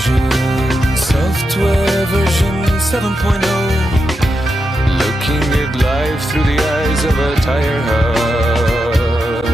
version, software version 7.0. Looking at life through the eyes of a tire hub.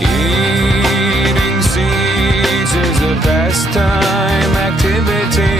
Eating seeds is a pastime activity.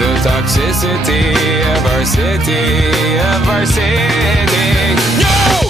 The toxicity of our city, of our city. No!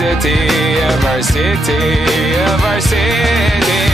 of our city of our city.